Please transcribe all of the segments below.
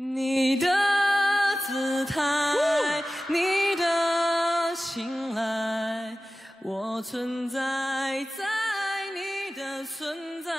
你的姿态你的青睐我存在在你的存在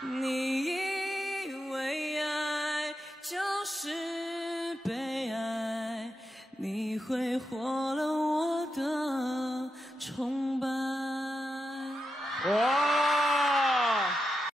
你以为爱就是被爱你挥霍了我的崇拜。